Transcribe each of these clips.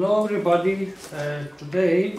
Hello everybody, uh, today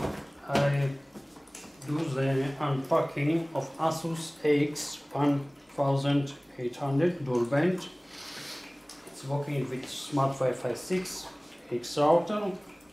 I do the unpacking of Asus AX 1800 dual band. It's working with Smart Wi-Fi 6, X router,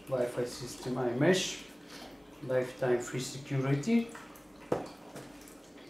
Wi-Fi system AiMesh, lifetime free security.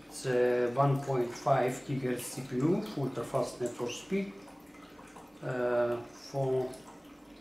It's a 1.5 GHz CPU, ultra fast network speed, uh, for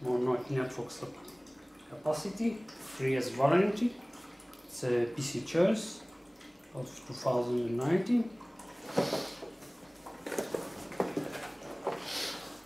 more network support capacity, 3 years warranty. It's a PC choice of 2019.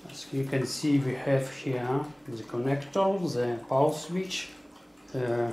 As you can see, we have here the connector, the power switch, uh,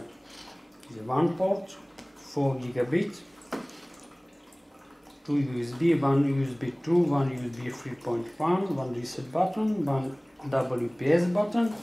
the one port, 4 gigabit, two USB, one USB 2, one USB 3.1, one reset button, one WPS button,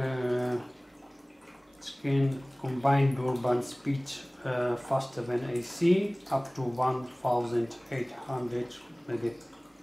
uh, it can combine dual band speed uh, faster than AC up to 1800 mega,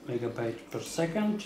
megabyte per second.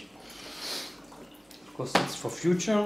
Of course it's for future.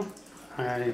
I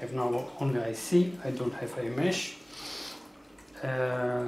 have now only IC I don't have a mesh. Uh,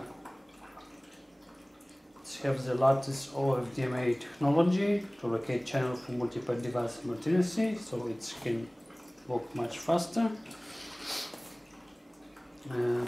it has the latest OFDMA technology to locate channel for multiple device simultaneously so it can work much faster. Uh,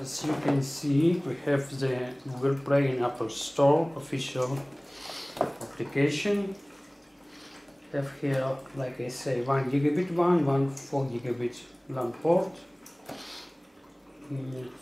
as you can see, we have the Google Play in Apple Store official application. Have here, like I say, one gigabit one, one four gigabit LAN port,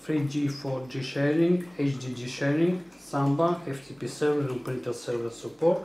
3G, 4G sharing, HDD sharing, Samba, FTP server and printer server support,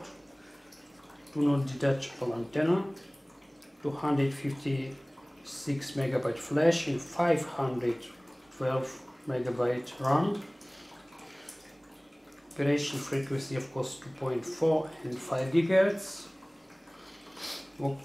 do not detachable antenna, 256 megabyte flash and 512 megabyte RAM. Operation frequency of course 2.4 and 5 gigahertz.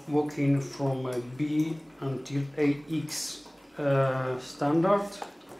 Working from B until AX uh, standard.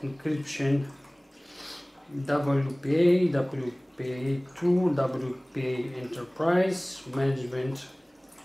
Encryption WPA, WPA2, WPA Enterprise, management uh,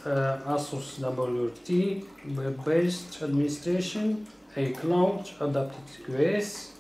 Asus WRT, web-based administration, AiCloud, adapted QS,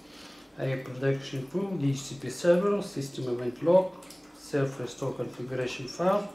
AiProtection Pro, DHCP server, system event log, self-restore configuration file.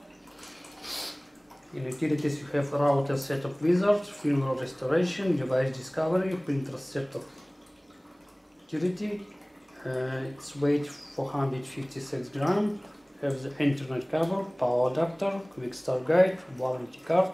In utilities you have router setup wizard, firmware restoration, device discovery, printer setup utility. Uh, its weight 456 gram, have the internet cable, power adapter, quick start guide, warranty card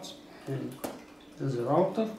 and the router.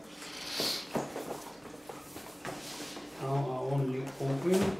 Now I only open,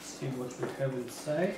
see what we have inside.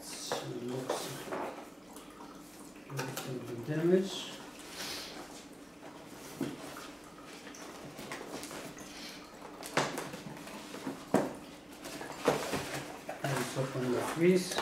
So looks damaged. Open like this.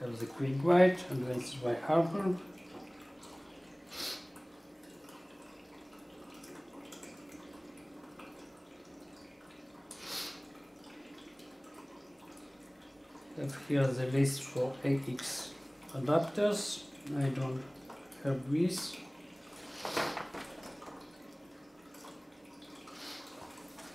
Have the quick white, and advanced by Harper. Have here the list for AX adapters. I don't have this.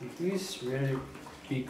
we do this very big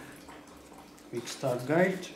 big start guide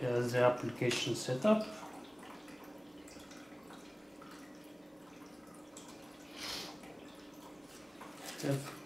Here's the application setup. have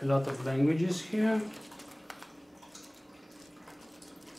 a lot of languages here.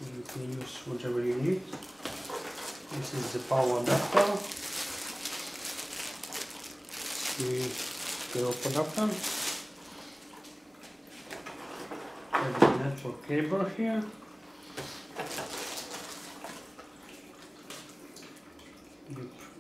You can use whatever you need. This is the power adapter. The rope adapter. Have the network cable here.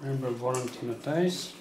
Remember warranty notice.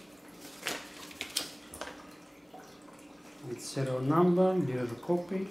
with serial number, dealer copy,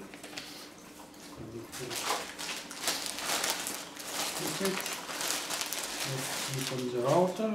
Okay. Open the router.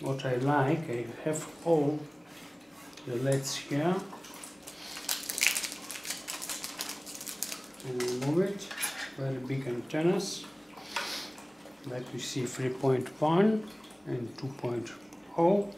What I like, I have all the LEDs here. And remove it. Very big antennas. Like you see 3.1 and 2.0.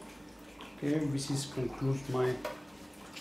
Okay, this is concludes my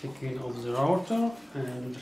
checking of the router and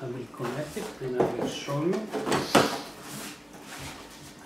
I will connect it and I will show you.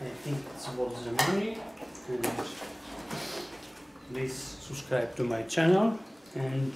I think it's worth the money and please subscribe to my channel and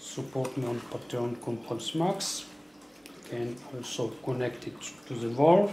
support me on Patreon Krumholz Max and also connect it to the wall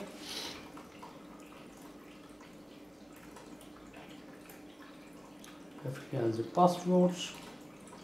here the passwords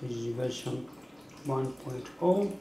this is version 1.0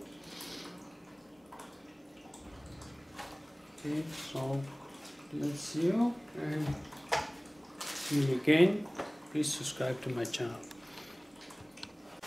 okay so let's see you and see you again. Please subscribe to my channel.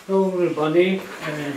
Hello everybody. And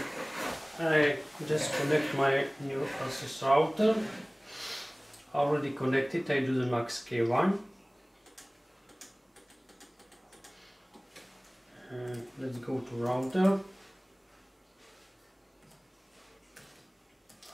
I just connect my new Asus router. Already connected. I do the max K1 let's go to router.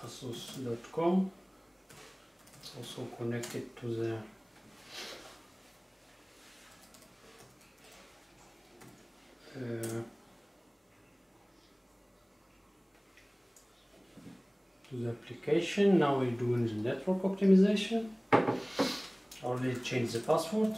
Asus.com also connected to the uh, to the application. Now we're doing the network optimization. Already changed the password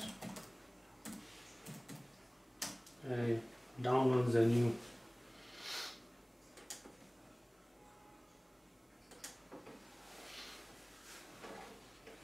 download the new.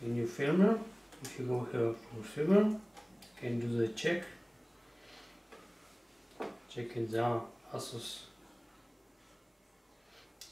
The new firmware. If you go here for firmware you can do the check. Checking the Asus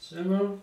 server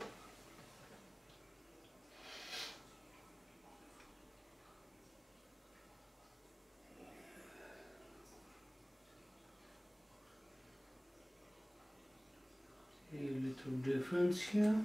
difference here.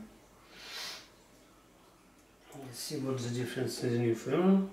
Let's see what the difference is in your uh, film.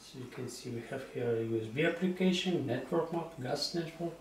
So you can see we have here a USB application, network map, gas network,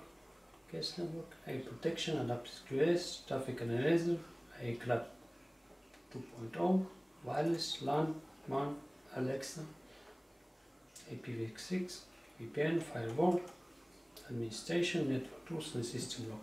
gas network, AiProtection, adaptive QS, traffic analyzer, AiCloud 2.0, wireless, LAN, WAN, Alexa, IPv6, VPN, firewall, administration, network tools and system log.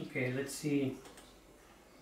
Okay, let's see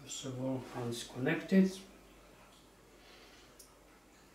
first of all how it's connected.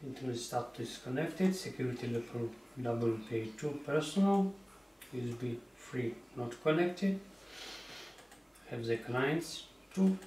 Internet status connected, security level WPA2 personal, USB 3 not connected, have the clients too.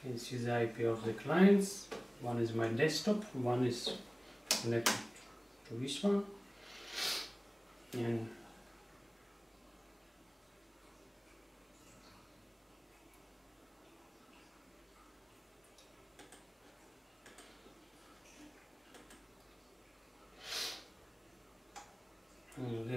Can see the IP of the clients, one is my desktop, one is connected to this one and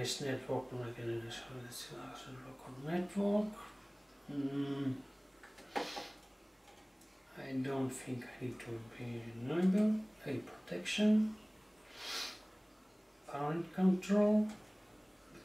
this network again this is local network mm, I don't think I need to be enable a protection. Current control.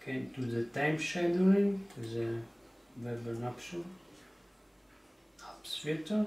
Can do the time scheduling. The web and apps. Apps filter.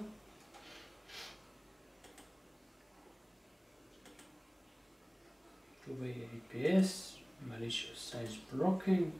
Two-way APS malicious size blocking,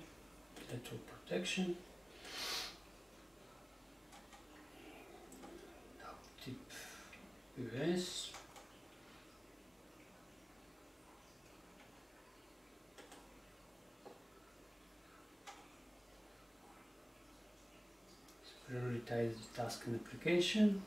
network protection, tip US, prioritize the task and application,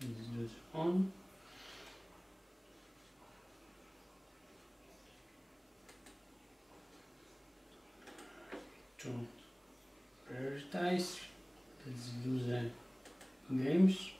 this is on, to prioritize. Let's do the games.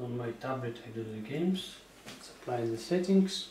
On my tablet I do the games. Let's apply the settings.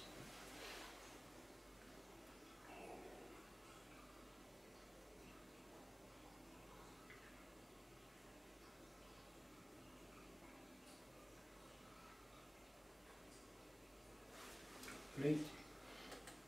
Great.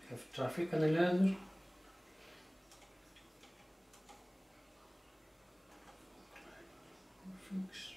Have traffic analyzer. Fix.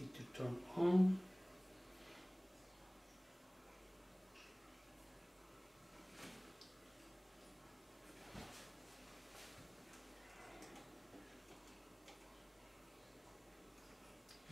Need to turn on.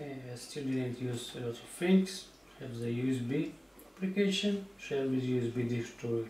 Okay, I still didn't use a lot of things. Have the USB application, share with USB disk to,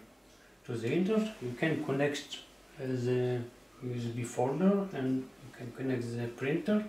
to the internet. You can connect uh, the USB folder and you can connect the printer.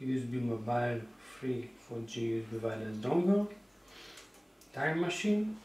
USB mobile free 4G USB wireless dongle. Time machine,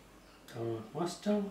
Tower master,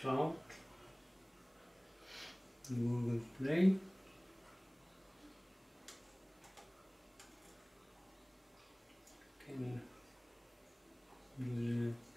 cloud, Google Play.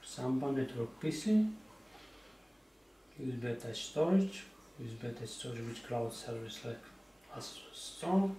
Samba network PC, use beta storage, use beta storage with cloud service like Asus Storm.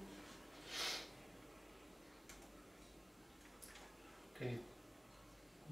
Okay,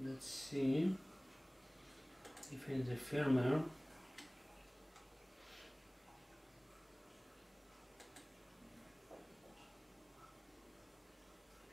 let's see if in the firmware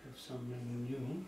have something new.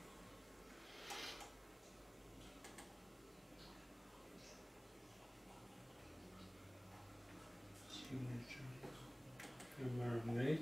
Firmware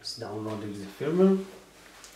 it's downloading the firmware.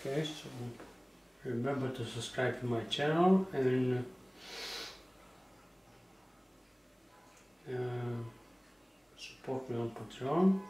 Okay so remember to subscribe to my channel and uh, support me on Patreon.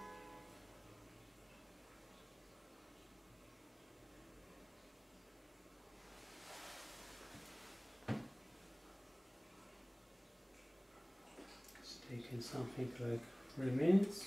It's taking something like three minutes.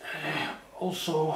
Also,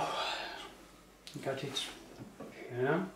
got it here.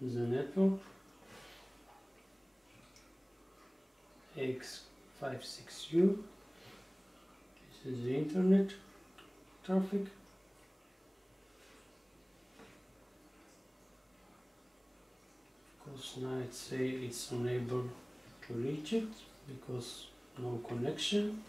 The network X56U. This is the internet traffic. Of course, now it say it's unable to reach it because no connection.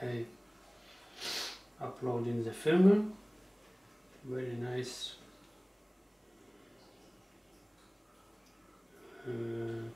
I upload in the firmware. Very nice. Uh,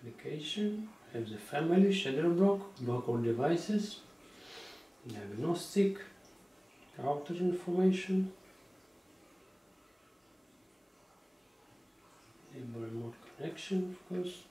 application have the family shader block, block devices, diagnostic, router information, enable remote connection of course.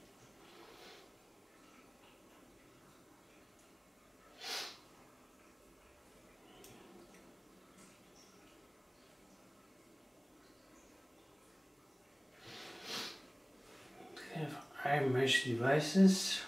I Have AiMesh devices.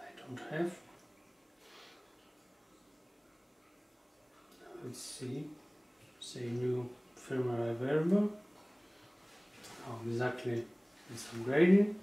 I don't have. See. Say new firmware available. How exactly it's upgrading.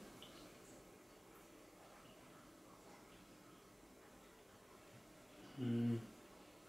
Hmm,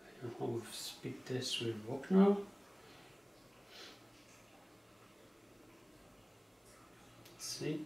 I don't know if speed test will work now. Let's see.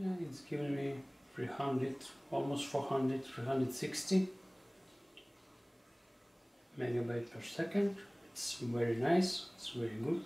Yeah, it's giving me 300, almost 400, 360 megabyte per second. It's very nice, it's very good.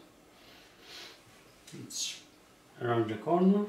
It's around the corner.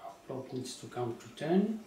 Upload needs to come to 10.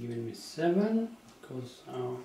giving me 7 because I'm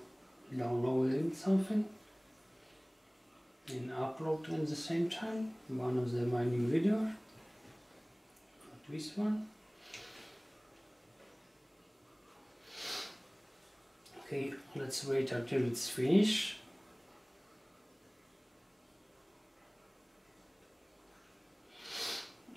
downloading something and upload at the same time one of the my new video this one okay let's wait until it's finished.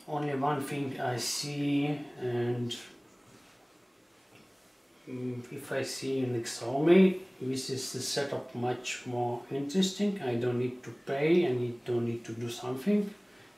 Only one thing I see and mm, if I see an Xiaomi this is the setup much more interesting. I don't need to pay I don't need to do something.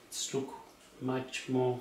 It's look much more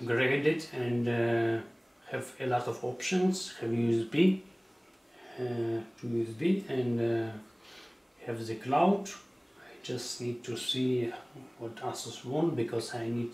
upgraded and uh, have a lot of options. Have USB uh, USB and uh, have the cloud. I just need to see what Asus want because I need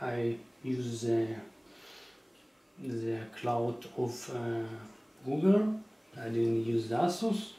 I use the, the cloud of uh, Google. I didn't use Asus.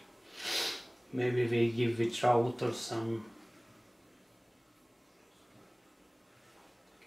Maybe they give the router some.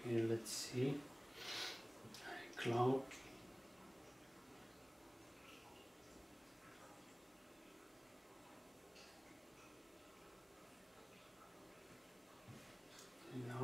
Okay let's see. Cloud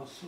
This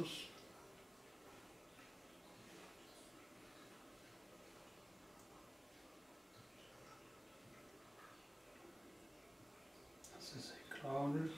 is a clouded.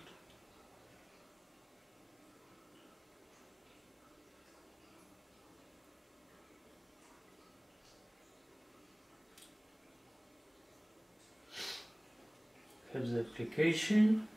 Here's the application.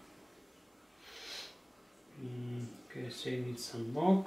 Mm, okay, say I need some bulk.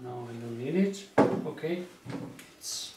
Now I don't need it. Okay, it's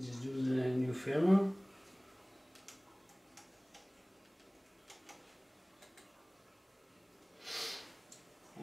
just do the new firmware.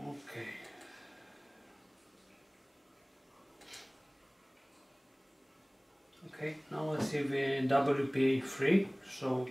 Okay. Okay, now I see the WPA free, so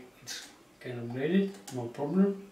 can upgrade it, no problem.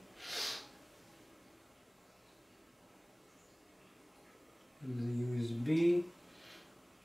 The USB,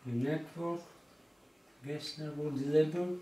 the network, guest network disable,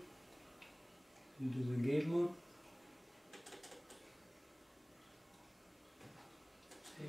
into the game mode.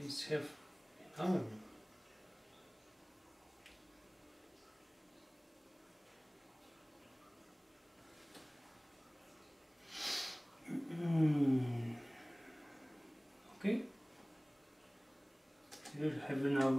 It's have oh, Mm. Okay. You have another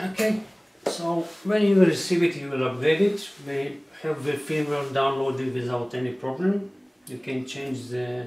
Okay. So when you receive it, you will upgrade it. We have the firmware downloaded without any problem. You can change the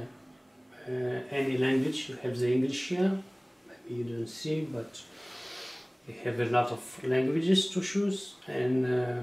uh, any language. You have the English here. Maybe you don't see, but we have a lot of languages to choose and. Uh,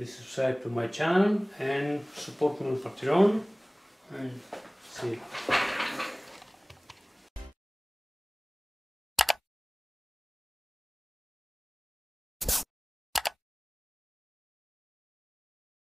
please subscribe to my channel and support me on Patreon and see you.